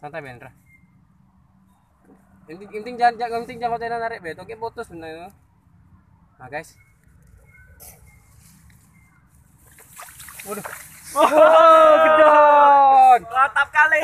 santai Bendra inting inting jangan jangan inting jangan hotel narik be. Toke putus bener nah guys. Waduh. Oh gedon Mantap kali.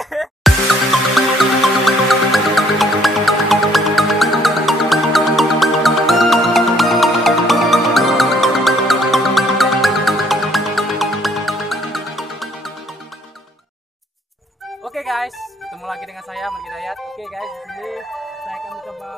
Dengan saya Margi Dayat. Oke guys, di sini saya akan mencoba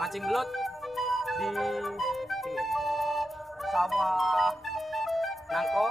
mancing belut di sawah Nangko,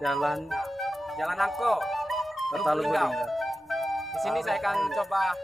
jalan Jalan Nangko. kota Lubuk Linggau. Di sini saya akan mencoba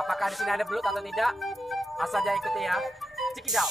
apakah di sini ada belut atau tidak. Asal saja ikuti ya. Cikidau.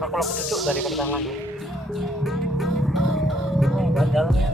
Aku laku cucuk dari lu. dalamnya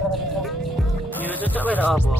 Ya cocok beda apa?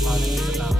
Mari senang.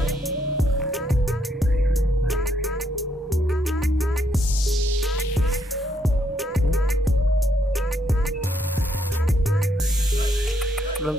belum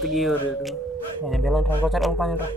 itu kan kocar umpannya dah.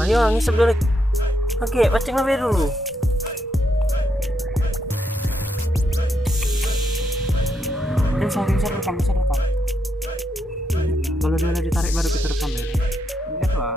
ayo ngisep dulu oke dulu bisa bisa rekam bisa rekam. Kalau dia udah ditarik baru kita rekam ya. Lah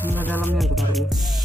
Ini dalamnya kita tarik.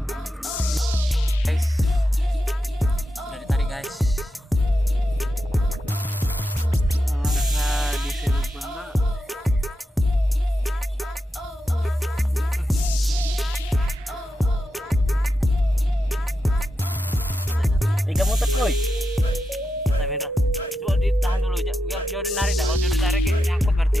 Biar dinarik dah. Kalau dia ditarik nyangkut berarti.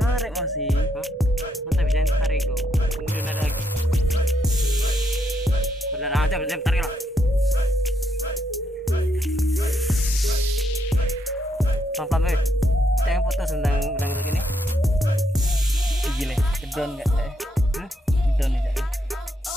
narik masih Hah? Santai bisa ditarik lo. Kemudian ada lagi. Benar aja bisa tarik lah. Pelan-pelan weh. Jangan putus tentang tentang gini. gini gedon nggak ya Hmm? gedon ya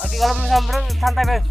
Oke kalau sampai santai bang.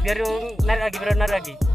Biar narik lagi, biar narik lagi.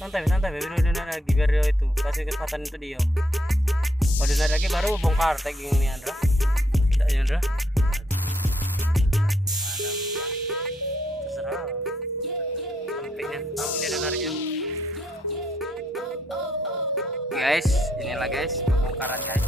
Santai, santai, biar lu narik lagi, biar dia itu kasih kesempatan itu dia. Kalau narik lagi baru bongkar tagging ini Andra. Tidak Andra. Terserah. Sampingnya, tahu ini ada nariknya. Guys, inilah guys pembongkaran guys.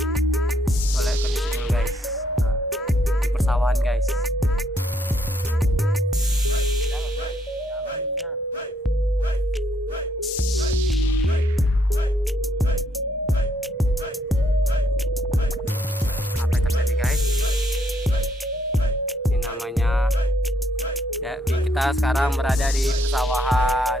Ya kita sekarang berada di persawahan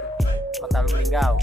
kota Lublinggau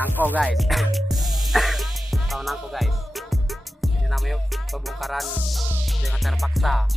Nangko guys. Tahu Nangko guys? Ini namanya pembongkaran dengan terpaksa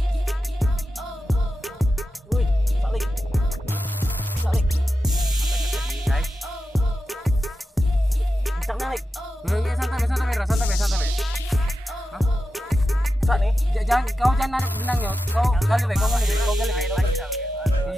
nih. Jangan kau jangan narik benangnya kau gali be kau kau be kau gali.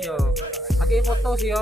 iya. Pakai foto sih yo.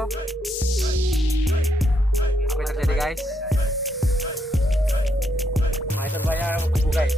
Apa yang terjadi guys? Itu banyak kubu guys.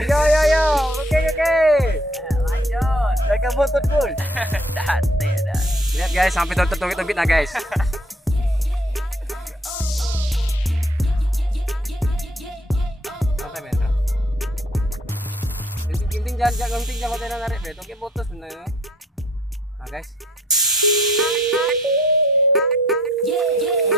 Yo yo yo oke oke Lanjut. jaga butut dah. lihat guys sampai tertutup-tutup nah guys jangan jangan inting jangan hotel narik be toke putus bener. Nah guys